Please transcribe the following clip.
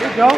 Here we go.